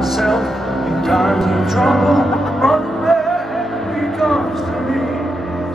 myself in times of trouble. Mother Mary comes to me,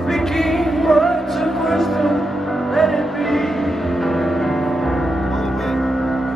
speaking words of wisdom, let it be.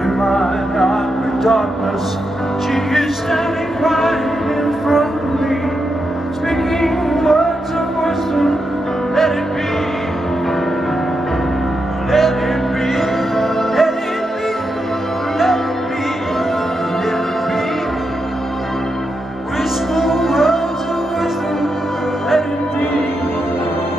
In my heart with darkness, she is standing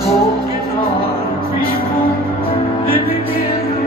broken heart, people living in